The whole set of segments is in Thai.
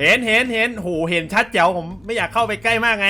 เห็นเห็นเห็นโหเห็นชัดแจ๋วผมไม่อยากเข้าไปใกล้มากไง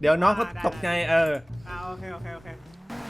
เดี๋ยวน้องเขาตกใจเอออ่าโอเคโอเคโอเค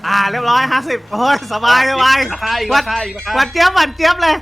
อ่าเรียบร้อยห้าสิบโอ้ยสบายสบายราคาอีกวัราคาอีกราคาหวันเจี๊ยบหวันเจี๊ยบเลย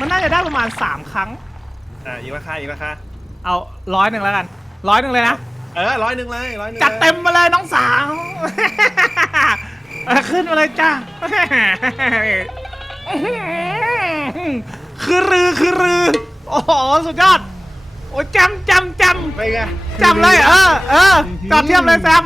มันน่าจะได้ประมาณสามครั้งอ่าอีกราคาอีกราคาเอาร้อยหนึ่งแล้วกันร้อยหนึ่งเลยนะเออร้อยหนึ่งเลยร้อยหนึ่งจัดเต็มมาเลยน้องสาวเออขึ้นมาเลยจ้าคือรือคือรือโอ้โหสุดยอดโอ้ยจำจำจไปไงำจำเลยเออเออจอดเทียบเลยแซม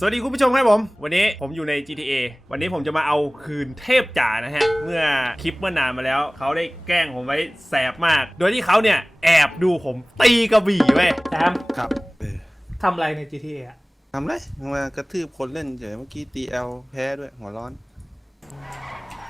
สวัสดีคุณผู้ชมครับผม วันนี้ผมอยู่ใน GTA วันนี้ผมจะมาเอาคืนเทพจ๋านะฮะ เมื่อคลิปเมื่อนานมาแล้ว เขาได้แกล้งผมไว้แสบมาก โดยที่เขาเนี่ยแอบดูผมตีกระบี่เว้ยแซมครับเออทำอะไรใน GTA อะ ทำไรมากระทืบคนเล่นเฉยเมื่อกี้ตีเอลแพ้ด้วยหัวร้อน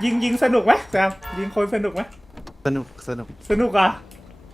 ยิงยิงสนุกไหมแซมยิงคนสนุกไหมสนุกสนุกสนุกอะ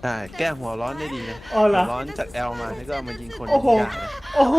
ใช่แก้หัวร้อนได้ดีนะอ๋อเหรอหัวร้อนจากเอลมาแล้วก็เอามายิงคนโอ้โหย่างเลยโอ้โห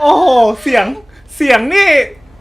โอ้โหเสียงเสียงนี่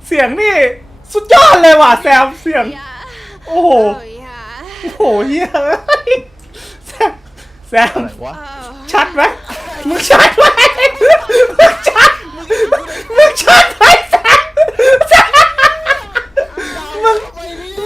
เสียงนี่ สุดยอดเลยว่ะแซมเสียงโอ้โห Oh yeah. โอ้โหเฮียเอ้ยแซมแซมอะไรวะ Oh. ชัดไหมมึงชัดไหมมึงชัด มึงชัดไหมแซมแซมมึง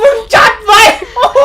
มึงชัดไหมโอ้โห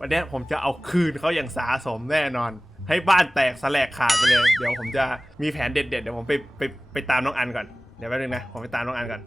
วันเนี้ยผมจะเอาคืนเขาอย่างสาสมแน่นอน ให้บ้านแตกสลกขาดไปเลย เดี๋ยวผมจะมีแผนเด็ดๆ เดี๋ยวผมไปไปไปตามน้องอันก่อน เดี๋ยวแป๊บนึงนะ ผมไปตามน้องอันก่อน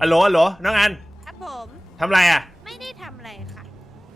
อัลโหลอัลโหลน้องอันครับผมทำไรอะ ไม่ได้ทำอะไรค่ะ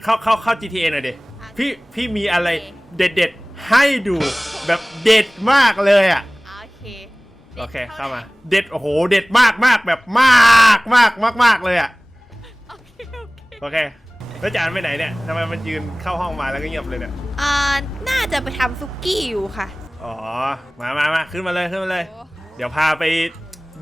เข้าเข้าเข้า GTA หน่อยดิ อะพี่พี่มีอะไรเด็ดๆ ให้ดู แบบเด็ดมากเลยอะ โอเคโอเคเข้ามา เด็ดโอ้โหเด็ดมากมากแบบมากมากมากมากเลยอะโอเคโอเคโอเคแล้วจานไปไหนเนี่ยทำไมมันยืนเข้าห้องมาแล้วก็เงียบเลยเนี่ยอ่าน่าจะไปทำซุกี้อยู่ค่ะอ๋อมามามาขึ้นมาเลยขึ้นมาเลยโอ้เดี๋ยวพาไป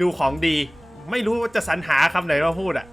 ดูของดี ไม่รู้ว่าจะสรรหาคำไหนมาพูดอะ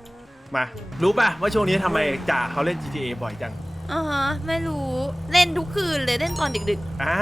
มา รู้ป่ะว่าช่วงนี้ทำไมจ่าเขาเล่น GTA บ่อยจัง อ่าฮะไม่รู้เล่นทุกคืนเลยเล่นตอนดึกอ่า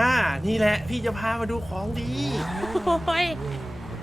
นี่แหละ พี่จะพามาดูของดีๆ โอ้ย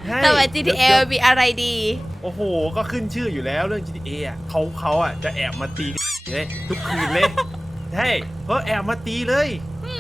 ใช่ทำไม GTA เดี๋ยวมีอะไรดีโอ้โห ก็ขึ้นชื่ออยู่แล้วเรื่อง GTA อะเขาเขาอะจะแอบมาตีกันเลยทุกคืนเลย ใช่เพราะแอบมาตีเลย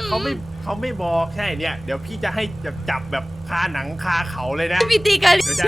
เขาไม่เขาไม่บอกแค่เนี่ย เดี๋ยวพี่จะให้จับจับแบบคาหนังคาเขาเลยนะมีตีกันเดี๋ยวจะ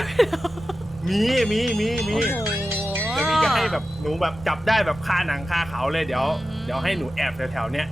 มีมีมีมี โอ้โหเดี๋ยวพี่จะให้แบบหนูแบบจับได้แบบคาหนังคาเขาเลยเดี๋ยวอืมเดี๋ยวให้หนูแอบแถวๆเนี้ย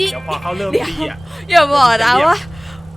ดิเดี๋ยวพอเขาเริ่มดี๋ยวตีอะอย่าบอกนะเดี๋ยวว่า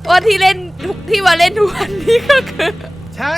ว่าที่เล่นทุกที่มาเล่นทุกวันนี้ก็คือ ใช่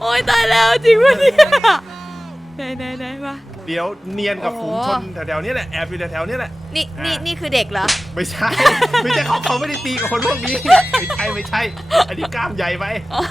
โอ้ยตายแล้วจริงวะเนี่ย ไหนไหนไหนมาเดี๋ยวเนียนกับโอ้ ฝูงชนแถวๆเนี้ยแหละแอบอยู่แถวๆเนี้ยแหละ นี่นี่ อะ นี่คือเด็กเหรอ ไม่ใช่ ไม่ใช่เขาเขาไม่ได้ตีกับคนพวกนี้ไม่ใช่ไม่ใช่ อันนี้กล้ามใหญ่ไปอ๋อ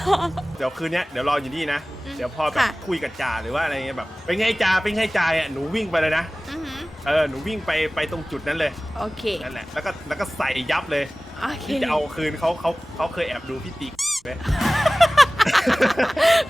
เดี๋ยวคืนเนี้ยเดี๋ยวรออยู่นี่นะ อืมเดี๋ยวพอแบบค่ะ คุยกับจ่าหรือว่าอะไรเงี้ยแบบเป็นไงจ่าเป็นไงจ่าอะหนูวิ่งไปเลยนะอือหือเออหนูวิ่งไปไปตรงจุดนั้นเลยโอเค นั่นแหละแล้วก็แล้วก็ใส่ยับเลยโอเคพี่จะเอาคืนเขาเขาเขาเคยแอบดูพี่ตีไหม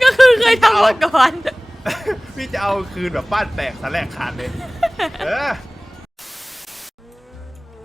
ก็คือเคยทำมาก่อน พี่จะเอาคืนแบบบ้านแตกสแลกขาดเลยเออ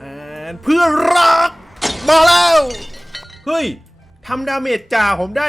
อ่าเพื่อนรักมาแล้ว เฮ้ยทำดาเมจจ่าผมได้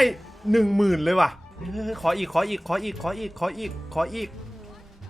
หนึ่งหมื่นเลยว่ะเออขออีกขออีกขออีกขออีกขออีกขออีก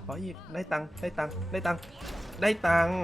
ขออีกได้ตังค์ได้ตังค์ได้ตังค์ได้ตังค์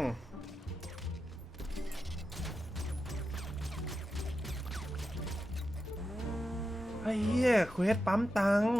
ไอ้เหี้ยเควสปั๊มตังค์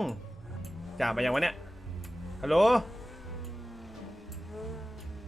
จ่ามายังวะเนี่ย ฮัลโหล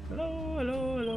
ฮัลโหล ฮัลโหลฮัลโหล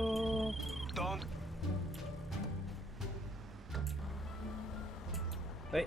เฮ้ย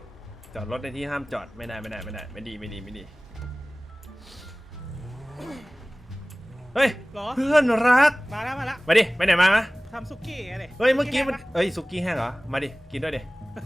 จอดรถในที่ห้ามจอดไม่ได้ไม่ได้ไม่ได้ไม่ดีไม่ดีไม่ดี เฮ้ย เหรอ เพื่อนรัก มาแล้วมาแล้ว มาดิ ไปไหนมามา ทำซุกี้อะไรเฮ้ยเมื่อกี้มันเฮ้ยสุกี้แห้งเหรอ มาดิ กินด้วยดิ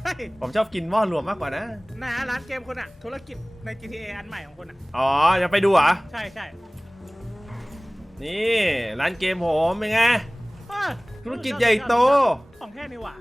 เฮ้ยผมชอบกินหม้อรวมมากกว่านะ นะร้านเกมคุณอะธุรกิจใน GTA อันใหม่ของคุณอะอ๋อจะไปดูเหรอ ใช่ใช่นี่ร้านเกมผมเป็นไง เอ้ยธุรกิจใหญ่โต ของแค่นี้หว่า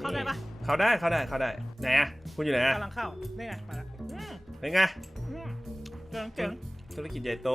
เข้าได้ปะเขาได้เขาได้เขาได้ ไหนอะคุณอยู่ไหนอะกำลังเข้า นี่ไง มาแล้วอืมเป็นไงอืมเจ๋งเจ๋งธุรกิจใหญ่โต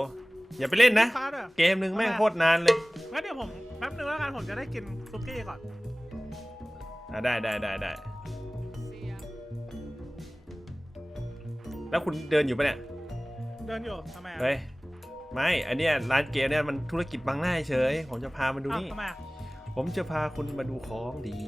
อย่าไปเล่นนะลูกค้าด้วยเกมหนึ่งแม่งโคตรนานเลย งั้นเดี๋ยวผมแป๊บนึงแล้วกันผมจะได้กินซุกี้ก่อน อะได้ได้ได้ได้ แล้วคุณเดินอยู่ปะเนี่ย เดินอยู่ทำไมอะเฮ้ย ไม่ อันเนี้ยร้านเกมเนี่ยมันธุรกิจบังหน้าเฉย ผมจะพามาดูอ้าวนี่ ทำไมอะผมจะพาคุณมาดูของดี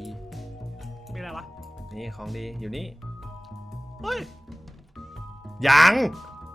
มีอะไรวะ นี่ของดีอยู่นี่ เฮ้ยยัง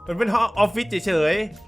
มันเป็นห้องออฟฟิศเฉยๆ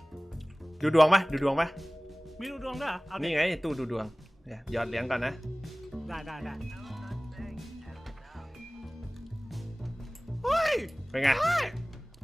ดูดวงปะดูดวงปะมีดูดวงด้วยเหรอเอาดินี่ไงตู้ดูดวงเนี่ยหยอดเหรียญก่อนนะได้ได้ได้เฮ้ยเป็นไง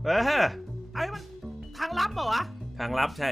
เออไอ้มันทางลับเปล่าวะทางลับใช่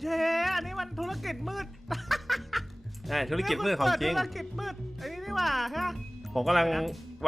เย้อันนี้มันธุรกิจมืดใช่ธุรกิจมืดของจริงเปิดธุรกิจมืดไอ้นี่นี่หว่าฮะ ผมกำลัง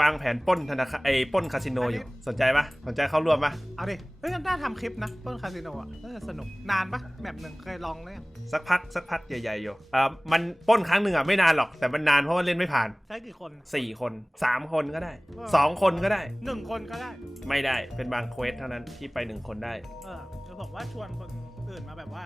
วางแผนปล้นธนาคารไอ้ปล้นคาสิโนอยู่ สนใจปะสนใจเข้าร่วมปะเอาดิ เฮ้ยน่าทำคลิปนะเปิ้ลคาสิโนอะน่าจะสนุก นานปะแบบหนึ่งเคยลองเลยงสักพักสักพักใหญ่ๆอยู่อ่ามันปล้นครั้งหนึ่งอะไม่นานหรอก แต่มันนานเพราะว่าเล่นไม่ผ่าน ใช้กี่คน 4 คน 3 คนก็ได้เออ2คนก็ได้หนึ่งคนก็ได้ ไม่ได้ เป็นบางเควสเท่านั้นที่ไป 1 คนได้ เออเดี๋ยวผมว่าชวนคนอื่นมาแบบว่า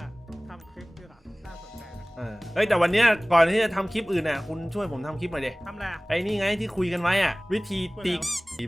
ทำคลิปดีกว่าน่าสนใจนะ เออเฮ้ยแต่วันเนี้ยก่อนที่จะทำคลิปอื่นน่ะคุณช่วยผมทำคลิปหน่อยดิทำอะไรอะไอ้นี่ไงที่คุยกันไว้อะ วิธีตี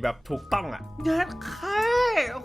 แบบถูกต้องอะเย็ดแค่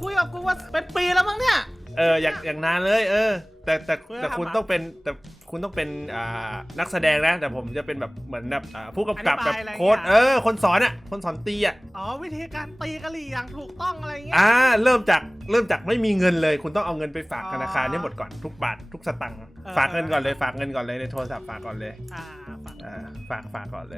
คุยกับกูว่าเป็นปีแล้วมั้งเนี่ย เอออย่างอย่างนานเลย เออ แต่แต่เพื่อแต่คุณทำอะต้องเป็นแต่คุณต้องเป็นอ่านักแสดงนะ แต่ผมจะเป็นแบบเหมือนแบบอ่าผู้กำกับอธิแบบบายอะไรโค้ดเงี้ยเออ คนสอนอะ คนสอนตีอะอ๋อวิธีการตีกะหรี่อย่างถูกต้องอะไรเงี้ยอ่าเริ่มจากเริ่มจากไม่มีเงินเลย คุณต้องเอาเงินไปฝากอ๋อธนาคารให้หมดก่อนทุกบาททุกสตังค์เออฝากเงินก่อนเลยฝากเงินก่อนเลยในโทรศัพท์ฝากก่อนเลยอ่าฝากอ่าฝากฝากก่อนเล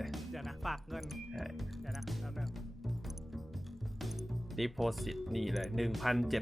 ยเดี๋ยวนะฝากเงินใช่เดี๋ยวนะแป๊บนึง deposit นี่เลย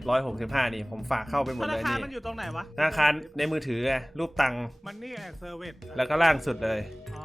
1,765 นี่ผมฝากเข้าไปหมธดนาเลยคารนี่มันอยู่ตรงไหนวะธนาคารในมือถือไงรูปตังค์มันนี่แอนเซอร์วิสแล้วก็ล่างสุดเลย อ๋อ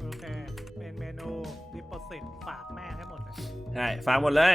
โอเค เป็นเมนูดิปโพสิตฝากแม่ให้หมดเลยใช่ ฝากหมดเลย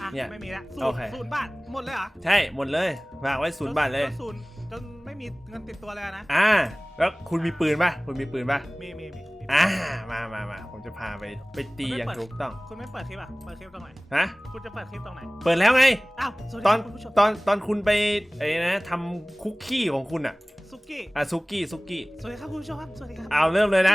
อะเนี่ยไม่มีละศูโอนเคย์ศูนย์บาทหมดเลยเหรอใช่ หมดเลยฝากไว้ศูนย์บาทเลยศูนย์จนไม่มีเงินติดตัวเลยนะ อ่า แล้วคุณมีปืนป่ะ คุณมีปืนป่ะ มีมีมีมี อ่ามามามาผมจะพาไปไปตีอย่างถูกต้อง คุณไม่เปิดคลิปอะ เปิดคลิปตรงไหน ฮะ คุณจะเปิดคลิปตรงไหน เปิดแล้วไง อ้าวสวัสดีตอนครับคุณผู้ชมตอนตอนคุณไปไอ้นะทำคุกกี้ของคุณอะซุกี้ อะซุกี้ซุกี้ สวัสดีครับคุณผู้ชมครับ สวัสดีครับเอาเริ่มเลยนะ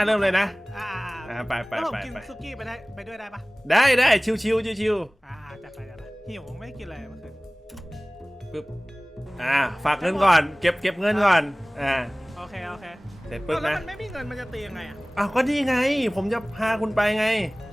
เริ่มเลยนะ อ่าอ่าไปไปแล้วผมไปกินไปซุกี้ไปได้ไปด้วยได้ปะได้ได้ชิวชิวชิวชิวอ่าจัดไปจัดไปหิวไม่ได้กินอะไรเมื่อคืนปึ๊บ อ่าฝากเงินก่อน เก็บเก็บเงินก่อน อ่า โอเคโอเค เสร็จปึ๊บแล้วนะมันไม่มีเงินมันจะตียังไงอะอ้าวก็นี่ไง ผมจะพาคุณไปไง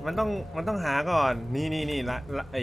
มันต้องมันต้องหาก่อน นี่นี่นี่ร้านร้านไอ้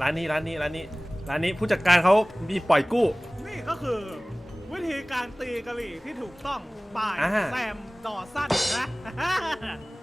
ร้านนี้ร้านนี้ร้านนี้ร้านนี้ผู้จัดการเขามีปล่อยกู้ นี่ก็คือ วิธีการตีกะหรี่ที่ถูกต้องป่ายอ่า แซมดอสั้นนะ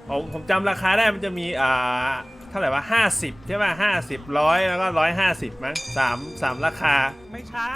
ผมผมจำราคาได้มันจะมีอ่าเท่าไหร่วะห้าสิบใช่ป่ะห้าสิบร้อยแล้วก็ร้อยห้าสิบมั้งสามสามราคาไม่ใช่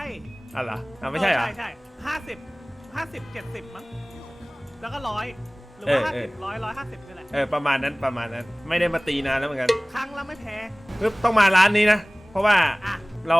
อะเหรออะไม่ใช่เหรอ ใช่ใช่ห้าสิบห้าสิบเจ็ดสิบมั้ง แล้วก็ร้อยหรือเอว่าอห้าเอสิอบร้อยร้อยห้าสิบนี่แหละ เออประมาณนั้นประมาณนั้น ไม่ได้มาตีนานแล้วเหมือนกันครั้งละไม่แพ้ ปึ๊บต้องมาร้านนี้นะ เพราะว่าอะ เรา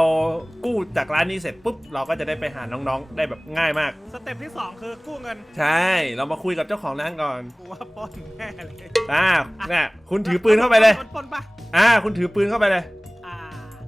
กู้จากร้านนี้เสร็จปุ๊บเราก็จะได้ไปหาน้องๆ ได้แบบง่ายมาก สเต็ปที่สองคือกู้เงิน ใช่ เรามาคุยกับเจ้าของร้านก่อนกูว่าปล้นแน่เลยอ่าเนี่ยคุณถือปืนเข้าไปเลยปนปนปะอ่า คุณถือปืนเข้าไปเลย อ่า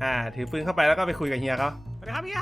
อ่า ถือปืนเข้าไปแล้วก็ไปคุยกับเฮียเขาสวัสดีครับเฮีย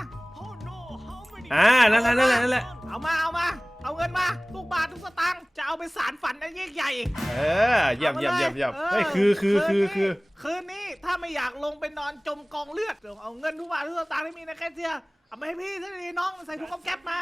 อ่านั่นแหละนั่นแหละนั่นแหละ เอามาเอามา เอาเงินมาทุกบาททุกสตางค์จะเอาไปสารฝันอันยิ่งใหญ่ เออเยี่ยมเยี่ยมเยี่ยมเยี่ยมอามาลเฮ้ยคือคือคือคือคืนนี้ถ้าไม่อยากลงไปนอนจมกองเลือดเดี๋ยวเอาเงินทุกบาททุกสตางค์ที่มีในแคชเชียร์เอามาให้พี่ท่านดีน้องใส่ถุงก๊อบแก๊บมา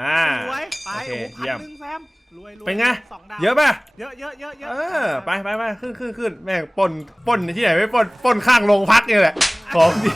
อ่าสวยไปโอเคโอ้โหพันเยี่ยมหนึ่งแซมรวยรวยเป็นไงสองดาวเยอะป่ะเยอะเยอะเยอะเยอะเออไปไปไปขึ้นขึ้นขึ้นแม่งปล้นปล้นที่ไหนไม่ปล้นปล้นข้างโรงพักนี่แหละของดี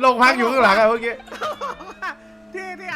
โรงพักอยู่ข้างหลังอะเมื่อกี้ที่ที่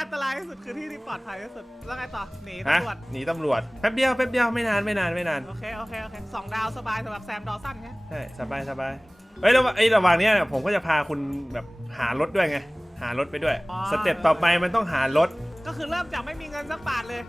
อันตรายที่สุดคือที่ที่ปลอดภัยที่สุด แล้วไงต่อ หนีฮะตำรวจ หนีตำรวจแป๊บเดียวแป๊บเดียวไม่นานไม่นานไม่นานโอเค โอเค โอเคสองดาวสบายสำหรับแซมดอสันเนี่ยใช่สบายสบายเฮ้ยแล้วไอ้ยระหว่างเนี้ยผมก็จะพาคุณแบบหารถด้วยไงหารถไปด้วย สเต็ปต่อไปมันต้องหารถก็คือเริ่มจากไม่มีเงินสักบาทเลย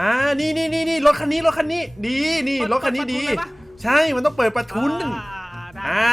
อ่านี่นี่นี่นี่รถคันนี้รถคันนี้ ดีนี่เปิดรถคันนี้ดี เปิดประทุนเลยปะใช่มันต้องเปิดประทุน อ่าได้ อ่า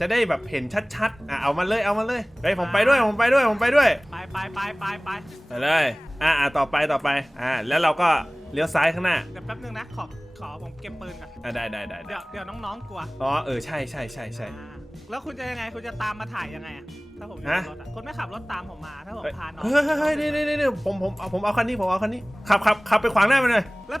จะได้แบบเห็นชัดๆอะเอามาเลยเอามาเลยเฮ้ยผมไปด้วยผมไปด้วยผมไปด้วยไปไปไปไปไปไปเลยอ่าอ่าต่อไปต่อไปอ่าแล้วเราก็เลี้ยวซ้ายข้างหน้าเดี๋ยวแป๊บนึงนะขอขอผมเก็บปืนก่อนอ่าได้ได้ได้ได้เดี๋ยวเดี๋ยวน้องๆกลัวอ๋อเออใช่ใช่ใช่ใช่อ่าแล้วคุณจะยังไงคุณจะตามมาถ่ายยังไงอะถ้าผมอยู่ฮะในรถอะคุณไม่ขับรถตามผมมาถ้าผมเฮ้ยพาน้องเฮ้ยเฮ้ยเฮ้ยนี่นี่นี่นี่ผมผมเอาผมเอาคันนี้ผมเอาคันนี้ขับขับขับไปขวางหน้ามันเลยแล้ว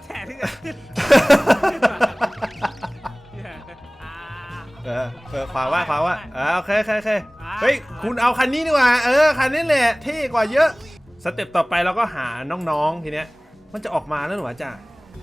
แถที่จะขึ้นอ่า เออเออขวาว่าขวาว่าอ่าโอเคโอเคโอเคอ่าเฮ้ยคุณเอาคันนี้ดีกว่าเออคันนี้แหละเท่กว่าเยอะสเต็ปต่อไปเราก็หาน้องๆทีเนี้ยมันจะออกมาแล้วเหรอจ้า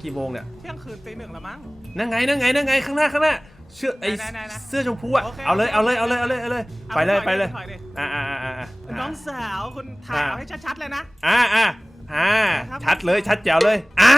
กี่โมงเนี่ยเที่ยงคืนตีหนึ่งแล้วมั้งนั่งไงนั่งไงนั่งไงข้างหน้าข้างหน้าเสื้อไอไหนไหนไหนเสื้อชมพูอะโอเคเอาเลยโอเคเอาเลยเอาเลยเอาเลยเอาเลยเอาเลยอาไปเลยถอไปเลยถอดิอ่าอ่าอ่าอ่าน้องสาวคุณถ่ายอ่าเอาให้ชัดๆเลยนะอ่าอ่าอ่าครับชัดเลยชัดแจ๋วเลยอ่า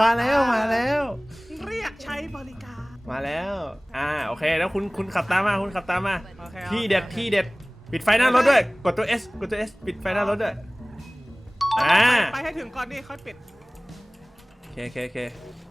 มาแล้วมาแล้ว เรียกใช้บริการ มาแล้ว อ่า โอเค แล้วคุณ คุณขับตามมา คุณขับตามมา โอเคที่เด็ด ที่เด็ด ปิดไฟหน้ารถด้วย กดตัว S กดตัว S ปิดไฟหน้ารถด้วย อ่า ไปไปให้ถึงก่อนดิค่อยปิด โอเคโอเคโอเค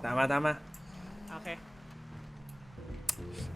ตามมา ตามมา โอเค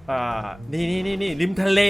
อ่า นี่นี่นี่นี่ริมทะเล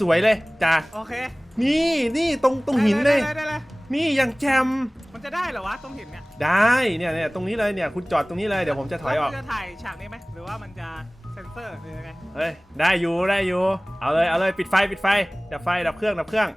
สวยๆเลยจ้าโอเค นี่นี่ตรง ตรงหินเลย ได้ได้ได้ นี่ยังแจมมันจะได้เหรอวะตรงหินเนี่ยได้เนี่ยเนี่ยตรงนี้เลยเนี่ยคุณจอดตรงนี้เลยเดี๋ยวผมจะถอยออก แล้วมันจะถ่ายฉากนี้ไหมหรือว่ามันจะเซ็นเซอร์หรือยังไงเฮ้ยได้อยู่ได้อยู่เอาเลยเอาเลยปิดไฟปิดไฟดับไฟดับเครื่องดับเครื่อง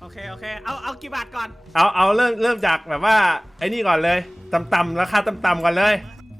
โอเคโอเคเอาเอากี่บาทก่อน เอาเอาเริ่มเริ่มจากแบบว่าไอ้นี่ก่อนเลยต่ำๆราคาต่ำๆก่อนเลย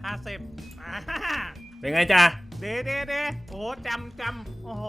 ห้าสิบอ่าเป็นไงจ้า เดเดเดโอ้จำจำโอ้โห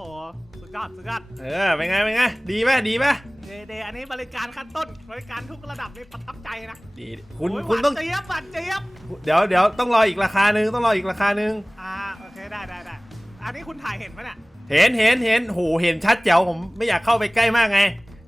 สุดยอดสุดยอดเออเป็นไงเป็นไงดีไหมดีไหมเดเดอันนี้บริการขั้นต้น บริการทุกระดับนี่ประทับใจนะดีคุณโยคุณต้อง หวานเจี๊ยบหวานเจี๊ยบ เดี๋ยวเดี๋ยวต้องรออีกราคาหนึ่งต้องรออีกราคาหนึ่งอ่าโอเคได้ได้ได้ อันนี้คุณถ่ายเห็นไหมเนี่ยเห็นเห็นเห็นโหเห็นชัดแจ๋วผมไม่อยากเข้าไปใกล้มากไง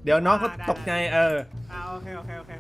เดี๋ยวน้องเขาอ่าได้ ตกใจเอออ่าโอเคโอเคโอเค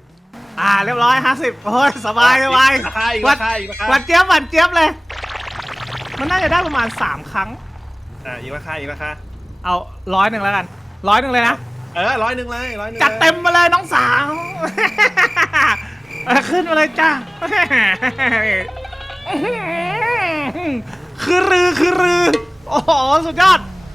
อ่าเรียบร้อยห้าสิบโอ้ยสบายสบายราคาอีกหวารานคาอีกราคาหวานเจี๊ยบหวานเจี๊ยบเลย มันน่าจะได้ประมาณสามครั้ง อ่าอีกราคาอีกราคาเอาร้อยหนึ่งแล้วกันร้อยหนึ่งเลยนะ เออร้อยหนึ่งเลยร้อยหนึ่งจัดเต็มมาเลยน้องสาวเอาขึ้นมาเลยจ้าคือรือคือรือโอ้โหสุดยอด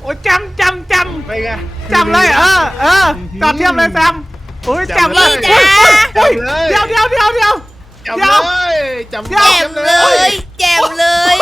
โอ้ยจำจำจไปไงำจำเลยเออเออจอดเทียมเลยแซมโอ้ยจำเลยนี่จ้าโอ้ยจำเลยเดี๋ยวเดี๋ยวเดี๋ยวเดี๋ยวจำเดี๋ยวเลยจำเดี๋ยวแจ่มเลยแจ่มเลย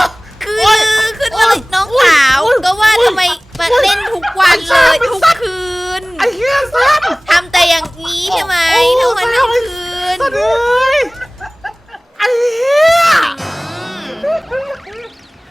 คือขึ้นมาเลยน้องสาว ก็ว่าทำไมมาเล่นทุกวันเลยทุกคืนไอ้เหี้ยแซมทำแต่อย่างนี้ใช่ไหมทั้งวันทั้งคืนสัตว์เอ้ยไอ้เหี้ย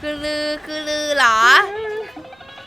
คือลือคือลือเหรอ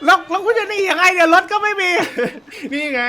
แล้วแล้วคุณจะหนียังไงเนี่ยรถก็ไม่มีนี่ไง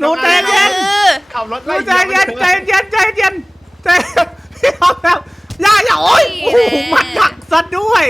หนูใจเย็นคือขับรถใจไล่เย็นใจเย็นใจเย็นใจเย็นพี่เอาแล้วอย่าอย่าโอ้ยโอ้โหมันดักซะด้วย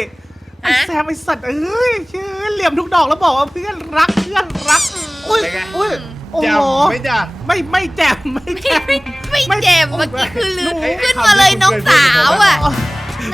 ไอ้แซมไอ้สัตว์เอ้ยชื่อเหลี่ยมทุกดอกแล้วบอกว่าเพื่อนรักเพื่อนรัก อุ้ยอุ้ยโอ้จโหำไม่จ้ะไม่ไม่แจ่มไม่ไม่แจ่มไม่ไม่แจ่มเมื่อกี้คือลือไอ้ไอ้ขึ้นมาเลยน้องสาวอะ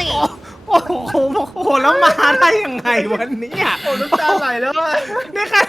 นี่โอ้โหโอ้โหแล้วมาได้ยังไงวันนี้อะโอ้น้ำตาไหลแล้วอะนี่ขนาด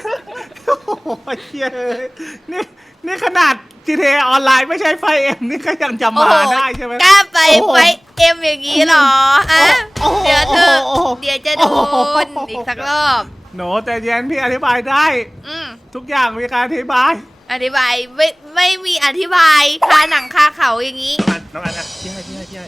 โอ้โหเชี่ยเอ้ยนี่นี่ขนาด GTA ออนไลน์ไม่ใช่ไฟเอ็มนี่ก็ยังจะโอ้มาโหได้ใช่ไหม กล้าไปโอ้โห ไฟ เอ็มอย่างนี้เหรออะโอ้โหเดี๋ยวเธอโอ้โห เดี๋ยวจะโดโอ้โหนอีกสักรอบ หนูแต่เย็นพี่อธิบายได้ อืมทุกอย่างมีการอธิบายอธิบายไม่ไม่มีอธิบายคาหนังคาเขาอย่างนี้ น้องอันน้องอันอะพี่ให้พี่ให้พี่ให้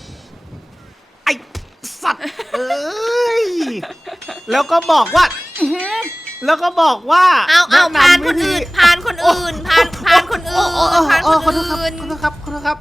ไอสัตว์เอ้ยแล้วก็บอกว่าอื้อหือแล้วก็บอกว่าเอาเอาแะำพานคนวิธี อื่นพานคนอื่นพานพานคนอื่นโโโพานโอ้คขอนโทษครับอื่นขอโทษครับขอโทษครับ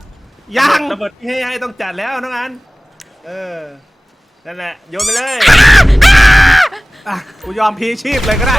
ยังระเบิดพี่ให้ให้ต้องจัดแล้วน้องอัน เออ นั่นแหละ โยนไปเลย อะกูยอมพีชีพเลยก็ได้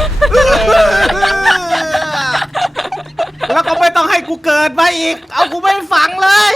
แล้วก็ไม่ต้องให้กูเกิดมาอีก เอากูไม่ฝังเลย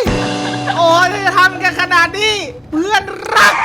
โอ้ยจะทำกันขนาดนี้ เพื่อนรัก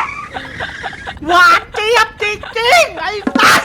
หวานเจี๊ยบจริงๆ ไอ้สัส